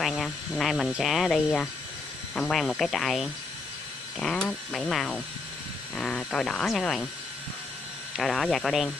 bạn nha. Hôm nay mình sẽ đi à, tham quan một cái trại cá bảy màu à, Coi đỏ nha các bạn. Coi đỏ và coi đen.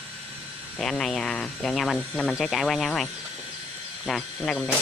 Thì anh này à, gần nhà mình nên mình sẽ chạy qua nha các bạn. Rồi chúng ta cùng đi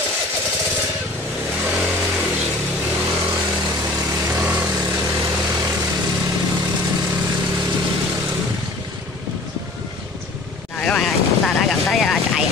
Rồi các bạn ơi, chúng ta đã gần tới à, trại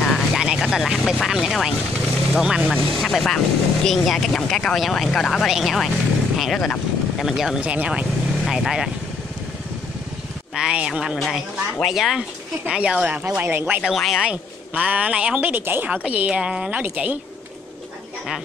à, Trại này có tên là HB Farm nha các bạn của anh mình HB Farm chuyên à, các dòng cá coi nha các bạn coi đỏ có đen nha các bạn. Hàng rất là độc. Để mình vô mình xem nha các bạn. Đây tới rồi. Đây ông anh mình đây. Quay chứ đã vô là phải quay liền quay từ ngoài rồi. Mà này em không biết địa chỉ họ có gì à, nói địa chỉ. À.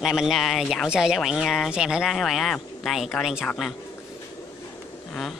này mình à, dạo sơ cho các bạn à, xem thử đó các bạn thấy không? Đây coi đen sọt nè. À.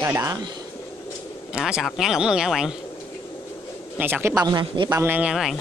coi đỏ. Nó sọt ngắn ngủng luôn nha các bạn này sọt tiếp bông ha tiếp bông nè nha các bạn.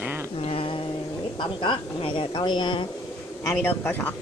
Đó. tiếp bông có. Này là coi uh, amido coi sọt.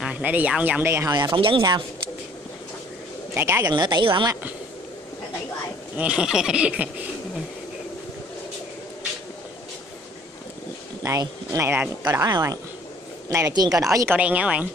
Rồi để đi dạo vòng đi hồi phỏng vấn sao? Chạy cá gần nửa tỷ của ông á. Đây cái này là cò đỏ nè các bạn. Đây là chiên cò đỏ với cò đen nha các bạn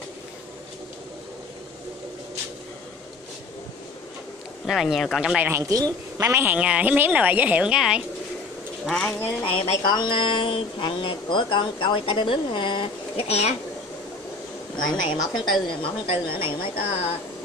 rất là nhiều còn trong đây là hàng chiến mấy mấy hàng à, hiếm hiếm đâu rồi giới thiệu cái ơi là như thế này bầy con ờ, hàng của con coi tay bướm rất e. Cái này một tháng tư một tháng tư nữa này mới có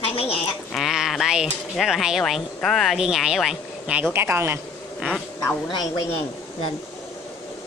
tháng mấy ngày á. À đây rất là hay các bạn có ghi ngày các bạn ngày của cá con nè. Đó. đầu nó này quay ngang lên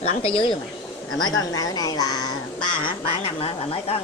lắng tới dưới luôn mà. Là mới có ở này là ba hả ba tháng năm nữa là mới có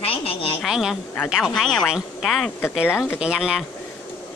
tháng hai ngày. Tháng nha rồi cá một tháng nha các bạn cá cực kỳ lớn cực kỳ nhanh nha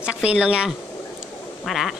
sắc phim luôn nha. Quá đã.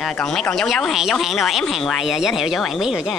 Rồi còn mấy con dấu dấu hàng dấu hẹn rồi ém hàng hoài giới thiệu cho các bạn biết rồi chứ.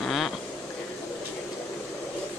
Đó.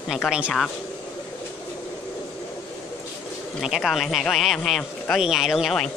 này con đen sọt. Này cá con này nè các bạn thấy không hay không? Có ghi ngày luôn nha các bạn.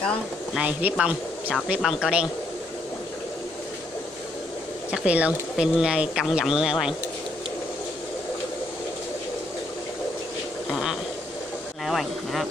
Con. Này rip bông sọt rip bông co đen. Sắc phim luôn phim ờ, cong vòng luôn nha các bạn đó nè các bạn. Đó.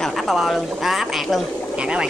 Rồi áp bao bo luôn. À, áp ạt luôn. Ạt các bạn.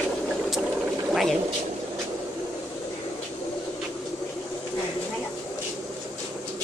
Quá dữ.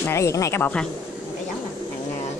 Này là gì? Cái này cá bột hả? Cái giống là thằng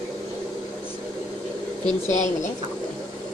phim xe mà dán sọt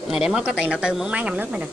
này để mới có tiền đầu tư muốn máy ngâm nước mới được.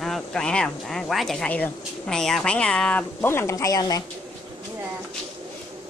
Đó, các bạn thấy không? Đó, quá trời khay luôn này à, khoảng à, bốn năm trăm khay anh bạn.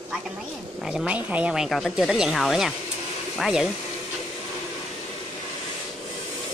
Ba trăm mấy à. ba trăm mấy nha bạn còn tính chưa tính vàng hồ nữa nha. Quá dữ.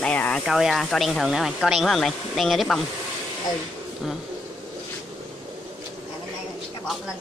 Đây là coi à, coi đen thường nữa bạn. Coi đen phải không bạn. Đen rip bông. Ừ. Ừ. à, bên đây là cá bọt lên.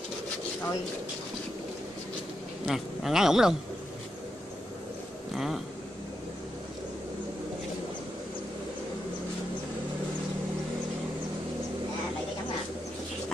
Rồi. Nè ngắn ngủn luôn. Đó à, đây cái giống à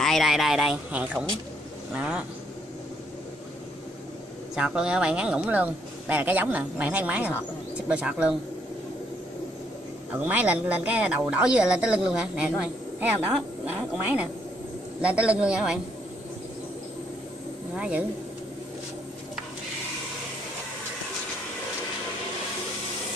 đây đây đây đây. Hàng khủng. Đó. Sọt luôn nha các bạn ngắn ngủng luôn. Đây là cái giống nè. Bạn thấy con máy nè super sọt luôn. Ừ, con máy lên lên cái đầu đỏ dưới lên tới lưng luôn hả? Nè các bạn. Thấy không? Đó đó con máy nè. Lên tới lưng luôn nha các bạn. Quá dữ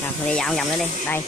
rồi mình đi dạo vòng nữa đi. Đây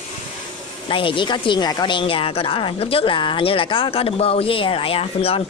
đây thì chỉ có chiên là có đen và có đỏ thôi. Lúc trước là hình như là có có Dumbo với lại uh, Fungon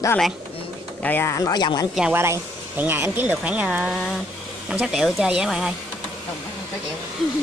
đó nè rồi à, anh bỏ vòng anh qua đây. Thì ngày anh kiếm được khoảng à, năm sáu triệu chơi vậy bạn ơi không có chịu.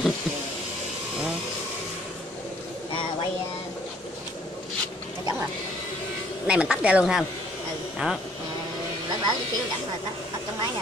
À, quay cái giống rồi đây mình tách ra luôn ha ừ. đó. Lớn lớn chút xíu giống là tắt tắt trong máy ra.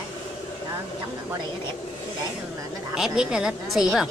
Đó giống body nó đẹp. Để luôn là nó đạp Ép viết lên nó xì phải không?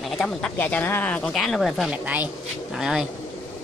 Viết cá này cái trống mình tách ra cho nó con cá nó lên phơm đẹp đây trời ơi.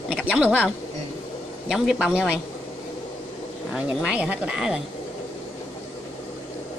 Này cặp giống luôn phải không? Ừ. giống rip bông nha bạn. Rồi, nhìn máy rồi hết có đã rồi.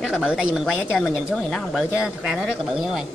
Rất là bự tại vì mình quay ở trên mình nhìn xuống thì nó không bự chứ. Thật ra nó rất là bự nha sọt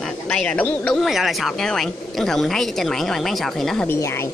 À, đây. Là đúng đúng mới gọi là sọt nha các bạn. Chứ thường mình thấy trên mạng các bạn bán sọt thì nó hơi bị dài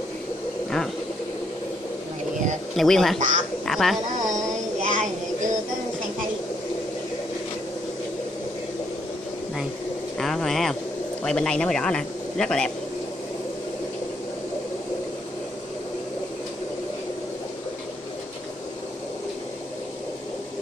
đó. Này này nguyên hả? Đạp hả? này đây. Đó, các bạn thấy không? Quay bên đây nó mới rõ nè. Rất là đẹp.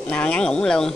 Nào, ngắn ngủn luôn.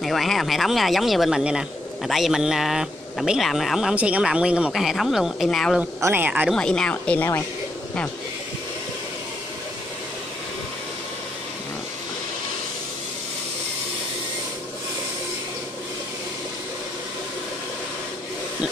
Này, các bạn thấy không? Hệ thống à, giống như bên mình vậy nè. Mà tại vì mình à, là biết biến làm ổng ổng xuyên ổng làm nguyên một cái hệ thống luôn in out luôn. Ở này à đúng rồi in out in các bạn thấy không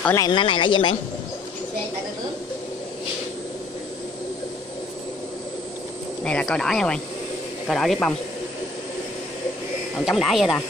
ở này nó này là gì anh bạn? Đây là coi đỏ nha các bạn. Coi đỏ rít bông. Còn chống đã vậy ta?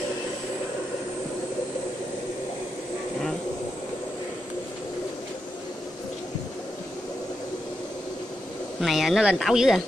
Này à, nó lên tảo dữ à?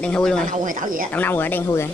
Đen thui luôn rồi nâu hay tảo gì á? Tảo nâu rồi đen thui rồi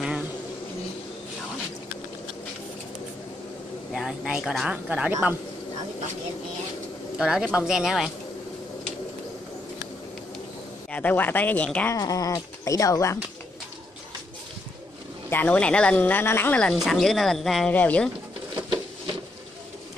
à. rồi đây coi đỏ coi đỏ rít bông. Coi đỏ rít bông gen nha các bạn. Giờ tới qua tới cái dạng cá à, tỷ đô của ông. Chà nuôi này nó lên nó, nó nắng nó lên xanh dưới nó lên à, rêu dưới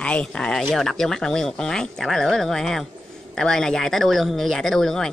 đây trời vô đập vô mắt là nguyên một con máy. Chà bá lửa luôn các bạn, thấy không? Tay bơi này dài tới đuôi luôn, như dài tới đuôi luôn các bạn.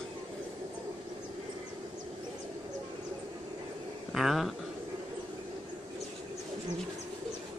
Đó.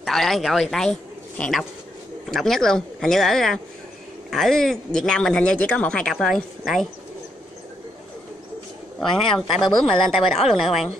Trời ơi, rồi, đây, hàng độc. Độc nhất luôn, hình như ở ờ, ở Việt Nam mình hình như chỉ có một hai cặp thôi. Đây. Các bạn thấy không? Tại bơi bướm mà lên tay bơi đỏ luôn nè các bạn.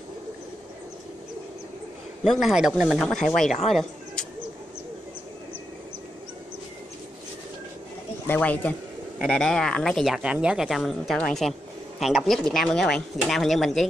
Nước nó hơi đục nên mình không có thể quay rõ được. Để quay trên để, để, để anh lấy cây giật anh vớt ra cho mình cho các bạn xem. Hàng độc nhất Việt Nam luôn nha các bạn. Việt Nam hình như mình chỉ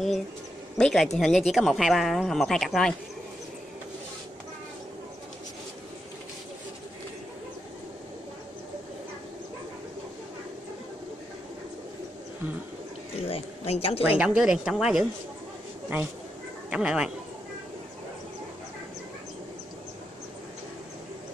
biết là hình như chỉ có một hai ba một hai cặp thôi. Đi về. Mình chấm chứ quay chống trước đi. Chống quá dữ. Đây. Chống lại các bạn.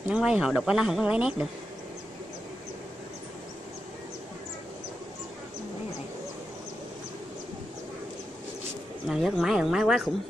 Nắng quá hồ đục quá nó không có lấy nét được nào con máy con máy quá khủng.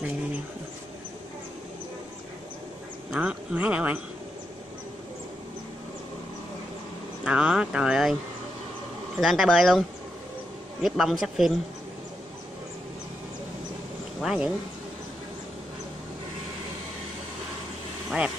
Đây đây đây đó máy nè các bạn. Đó, trời ơi. Lên tay bơi luôn. Rip bông sắp phim. Quá dữ. Quá đẹp.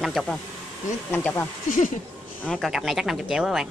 Năm chục không? Ừ. năm chục không? À, coi cặp này chắc 50 triệu các bạn.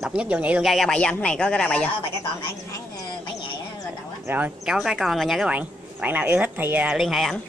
Độc nhất vô nhị luôn ra ra bài với anh này có cái ra bài Ờ, bài cái con ăn tháng ờ, mấy ngày á lên đầu á. Rồi có cái con rồi nha các bạn. Bạn nào yêu thích thì liên hệ ảnh.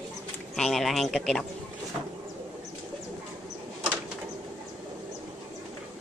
Hàng này là hàng cực kỳ độc.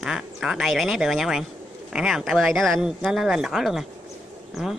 Đó đó đây lấy nét được rồi nha các bạn. Bạn thấy không? Tay bơi nó lên nó nó lên đỏ luôn nè. Đó.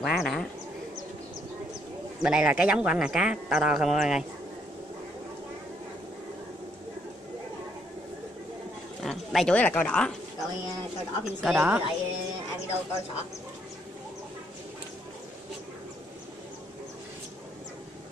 Quá đã bên đây là cái giống của anh là cá to to không mọi người? Đó, đây chủ yếu là coi đỏ. Coi coi đỏ phim Coi đỏ. lại coi sọt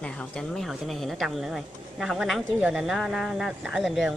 nè hồ trên mấy hồ trên này thì nó trong nữa rồi. Nó không có nắng chiếu vô nên nó nó nó đỡ lên rêu.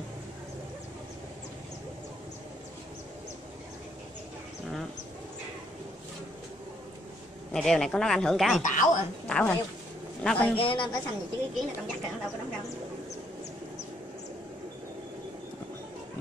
Này rêu này có nó ảnh hưởng cả không? tảo à. Tảo hả? Nó Rồi cái nó nó xanh gì chứ cái kiến nó trong chắc nó đâu có đóng đâu.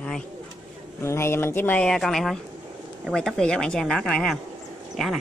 Rồi. Thì mình chỉ mê con này thôi. Để quay tóc video cho các bạn xem đó các bạn thấy không? Cá nè.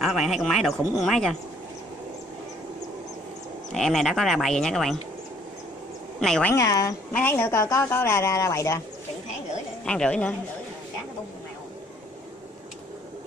Đó các bạn thấy con máy độ khủng con máy chưa? Thì em này đã có ra bầy rồi nha các bạn. Này khoảng ờ, mấy tháng nữa có có có ra ra ra bầy được. Chừng tháng rưỡi nữa. Tháng rưỡi nữa. Tháng rưỡi là cá nó bung màu.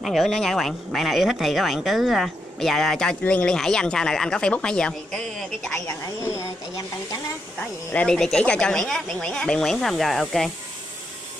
Tháng rưỡi nữa nha các bạn. Bạn nào yêu thích thì các bạn cứ ờ, bây giờ ờ, cho liên liên hệ với anh sao nào anh có facebook hay gì không? Thì cái cái trại gần ở ờ, trại giam Tân Chánh á có gì Là có địa- chỉ cho- cho- Điện Nguyễn á Điện Nguyễn á. Bạn nguyễn không? Rồi ok.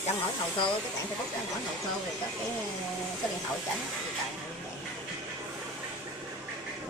Trong mỗi hồ khô cái bạn Facebook đó mỗi hồ khô thì có cái ờ, số điện thoại chỉnh thì tại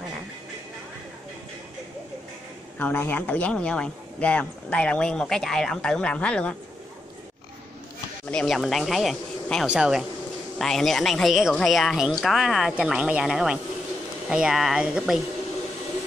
Quá đã. Hồ này thì anh tự dán luôn nha các bạn. Ghê không? Đây là nguyên một cái chạy là ông tự ông làm hết luôn á. Mình đi vòng vòng mình đang thấy rồi Thấy hồ sơ rồi. Đây hình như anh đang thi cái cuộc thi à, hiện có trên mạng bây giờ nè các bạn Thi uh, Guppy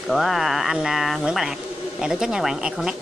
của anh à, Nguyễn Bá Đạt. Đèn tổ chức nha các bạn Econet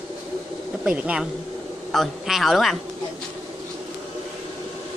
Duppy Việt Nam. Ôi hai hồ đúng không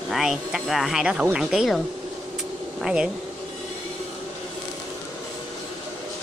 đây chắc là hai đối thủ nặng ký luôn. Quá dữ.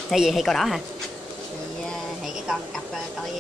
Thế gì hay câu đỏ hả? Thì, ờ, thì cái con cặp coi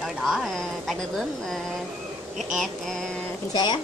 coi đỏ tay bơi bướm ghét e thiên xe á.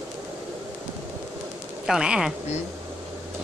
Câu nãy hả? Ừ.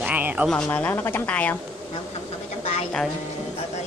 Ai ủa mà, mà nó nó có chấm tay không không không không có chấm tay. Coi coi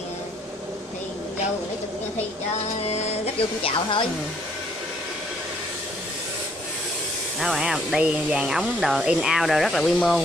thi vô nói chung thi cho rất vui xin chào thôi. Ừ. đó bạn không đi vàng ống đồ in out đồ rất là quy mô.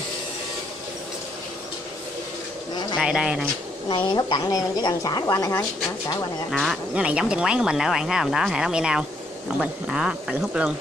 Đây đây này này hút cặn này mình chỉ cần xả qua này thôi. Đó, xả qua này ra. đó cái này giống trên quán của mình đó các bạn thấy không? Đó hệ thống in out. Không bình đó tự hút luôn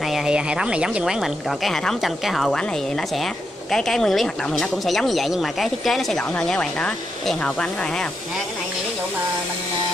này thì hệ thống này giống trên quán mình còn cái hệ thống trên cái hồ của anh thì nó sẽ cái cái nguyên lý hoạt động thì nó cũng sẽ giống như vậy nhưng mà cái thiết kế nó sẽ gọn hơn nha các bạn đó. Cái đèn hồ của anh các bạn thấy không? Nè cái này ví dụ mà mình ờ,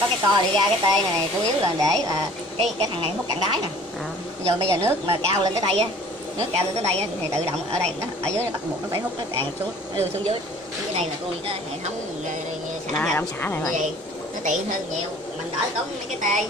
có cái co đi ra cái tê này, chủ yếu là để là cái cái thằng này hút cặn đáy nè. Đó. rồi bây giờ nước mà cao lên tới đây á nước cao lên tới đây á, thì tự động ở đây nó ở dưới nó bắt buộc nó phải hút nó tràn xuống nó đưa xuống dưới. Cái này là con cái hệ thống ờ, đó hệ thống xả này vậy nó tiện hơn nhiều. Mình đỡ tốn mấy cái tê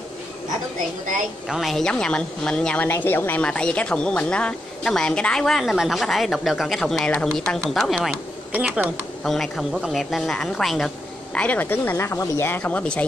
đỡ tốn tiền mua tê. Còn này thì giống nhà mình mình nhà mình đang sử dụng này mà tại vì cái thùng của mình nó nó mềm cái đáy quá nên mình không có thể đục được. Còn cái thùng này là thùng Việt Tân thùng tốt nha các bạn. Cứng ngắc luôn. Thùng này thùng của công nghiệp nên là ảnh khoan được. Đáy rất là cứng nên nó không có bị dạ không có bị xì.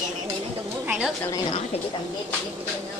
Cái này thì nói chung muốn thay nước đồ này nọ thì chỉ cần ghim ghim ghim nó,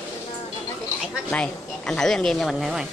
nó, nó sẽ chạy hết. Đây anh thử anh game cho mình nè các bạn.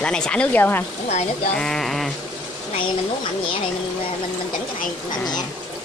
Loại này xả nước vô ha? Đúng rồi nước vô. À à. Cái này mình muốn mạnh nhẹ thì mình mình mình chỉnh cái này mạnh À. nhẹ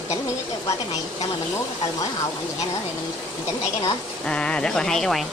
chỉnh nhất qua cái này xong rồi mình muốn từ mỗi hồ mạnh nhẹ nữa thì mình, mình chỉnh đây cái nữa. À rất là hay các bạn.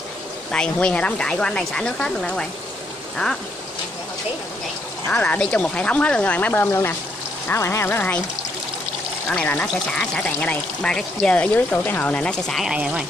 Đây nguyên hệ thống trại của anh đang xả nước hết luôn nè các bạn. Đó. Đó là đi chung một hệ thống hết luôn các bạn máy bơm luôn nè. Đó các bạn thấy không? Rất là hay. Đó này là nó sẽ xả xả tràn ra đây ba cái dơ ở dưới của cái hồ này nó sẽ xả ra đây nè các bạn.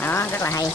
Đó rất là hay.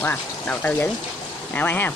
Wow đầu tư dữ. Nè các bạn thấy không?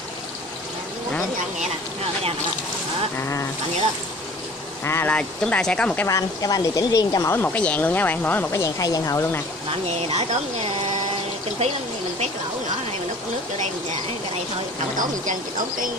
Đó. à, à là chúng ta sẽ có một cái van. Cái van điều chỉnh riêng cho mỗi một cái dàn luôn nha các bạn. Mỗi một cái dàn khay dàn hồ luôn nè. Làm gì? Đỡ tốn ờ, kinh phí mình phét lỗ nhỏ này mình đút nước vô đây mình cái này thôi. Không tốn gì chân chỉ tốn cái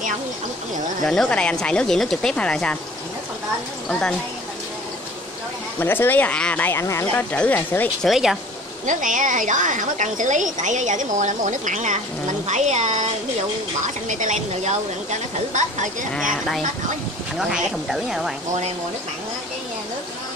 cái ống ống ống nhựa thôi. rồi nước ở đây anh xài nước gì? Nước trực tiếp hay là sao? Nước không tên nước Không tên. đây mình, ờ, đây mình có xử lý không? à đây anh anh có trữ rồi. Xử lý xử lý chưa nước này thì đó không có cần xử lý. Tại bây giờ cái mùa là mùa nước mặn nè. Ừ. mình phải ờ, ví dụ bỏ xanh methylen rồi vô rồi cho nó thử bớt thôi chứ À, ra nó đây. hết nổi. Anh có hai cái thùng trữ nha các bạn. Mùa này mùa nước mặn á cái ờ, nước nó,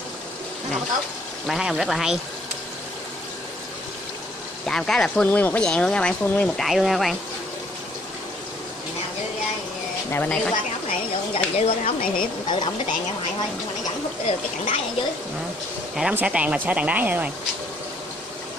nó không tốt. Bạn thấy không? Rất là hay. Chạm cái là full nguyên một cái dàn luôn nha bạn. Full nguyên một trại luôn nha các bạn. Thì, Đây, bên dư có- qua cái ống này giờ dư qua cái ống này thì tự động nó tràn ra ngoài thôi. Nhưng mà nó vẫn hút cái, cái cặn đáy ở dưới. Hệ thống xả tràn mà xả tràn đáy nha các bạn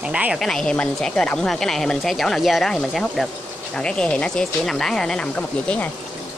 tràn đáy rồi cái này thì mình sẽ cơ động hơn cái này thì mình sẽ chỗ nào dơ đó thì mình sẽ hút được. Còn cái kia thì nó sẽ chỉ nằm đáy thôi nó nằm có một vị trí thôi.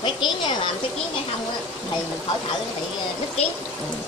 Quét kiến làm quét kiến hay không thì mình khỏi nó bị ờ, nứt kiến.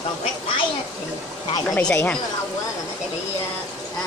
Còn quét đáy thì xài Ừ. Nó bị xì ha? lâu là nó sẽ bị ờ,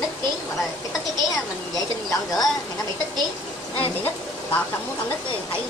nứt kiến hoặc là cái tất cái kiến mình vệ sinh dọn rửa thì nó bị tích kiến nó Ừ. bị nứt. Còn không muốn không nứt thì phải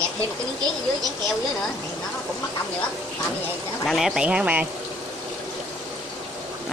kẹp thêm một cái miếng kiến ở dưới dán keo dưới nữa thì nó cũng mất công nhiều lắm. Làm như vậy làm này tiện các bạn ơi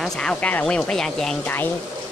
Ờ, nó xả một cái là nguyên một cái nhà tràn chạy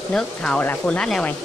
nước hồ là full hết nha mày, bạn.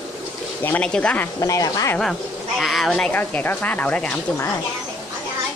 Dạ, bên đây chưa có hả? Bên đây là khóa rồi phải không? À, à bên đây có kìa có khóa đầu đó kìa ông chưa mở rồi.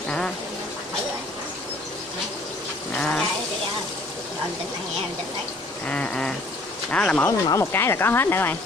Đó. Đó. À à. Đó là mỗi mỗi một cái là có hết nữa các bạn.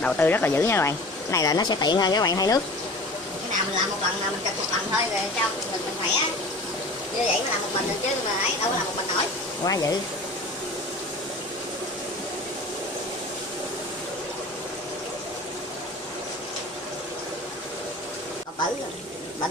Đầu tư rất là dữ nha các bạn. Cái này là nó sẽ tiện hơn các bạn thay nước. Cái nào mình làm một lần là mình chụp một lần thôi rồi sao mình mình khỏe như vậy mới làm một mình được chứ mà ấy đâu có làm một mình nổi. Quá dữ.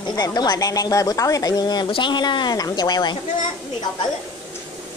Tử bệnh đúng rồi đang đang bơi buổi tối tự nhiên buổi sáng thấy nó nằm chèo queo rồi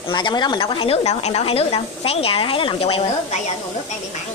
mà trong khi đó mình đâu có thay nước đâu em đâu có thay nước đâu. Sáng giờ thấy nó nằm chèo queo rồi nước tại giờ nguồn nước đang bị mặn.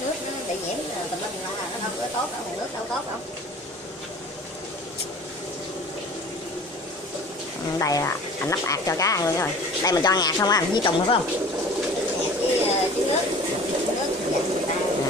Nước nó bị nhiễm tùm lum la nó đâu có tốt đâu nguồn nước đâu tốt đâu đây à, anh lắp ạt cho cá ăn luôn rồi đây mình cho ngạt không anh với trùng phải không?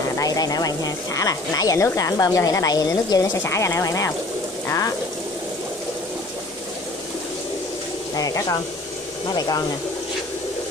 À, đây đây nè các bạn xả nè nãy giờ nước anh bơm vô thì nó đầy thì nước dư nó sẽ xả ra nè các bạn thấy không? Đó. Đây là cá con. Mấy bài con nè.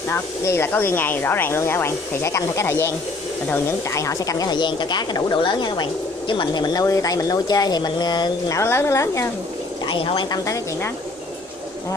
Đó ghi là có ghi ngày rõ ràng luôn nha các bạn. Thì sẽ canh theo cái thời gian. Bình thường những trại họ sẽ canh cái thời gian cho cá cái đủ độ lớn nha các bạn. Chứ mình thì mình nuôi tay mình nuôi chơi thì mình ờ, nào nó lớn nó lớn nha. Trại thì họ quan tâm tới cái chuyện đó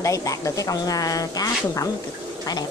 để đạt được cái con ờ, cá thương phẩm phải đẹp.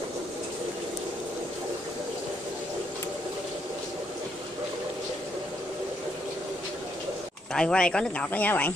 Rồi qua đây có nước ngọt đó nha các bạn.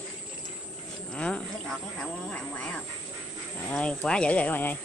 Đó. nước ngọt cũng không làm ngoại không? Ơi, quá dữ rồi các bạn ơi.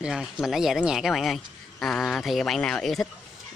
Rồi mình đã về tới nhà các bạn ơi. À, thì bạn nào yêu thích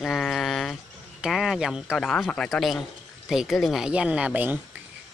à, cá dòng câu đỏ hoặc là câu đen thì cứ liên hệ với anh là biện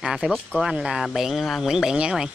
à, facebook của anh là biện à, nguyễn biện nha các bạn.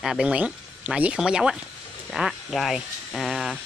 À, biện nguyễn mà viết không có dấu á. Đó rồi à,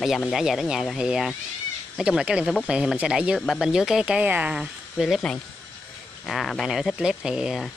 bây giờ mình đã về tới nhà rồi thì à, nói chung là cái link facebook này thì mình sẽ để dưới bên dưới cái cái à, video clip này. À, bạn nào thích clip thì à,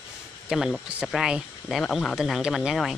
cho mình một subscribe để mà ủng hộ tinh thần cho mình nha các bạn.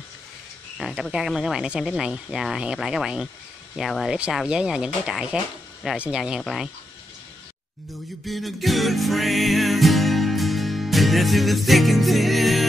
À, tất cả cảm ơn các bạn đã xem clip này và hẹn gặp lại các bạn vào à, clip sau với à, những cái trại khác. Rồi xin chào và hẹn gặp lại. That's in the thick and thin.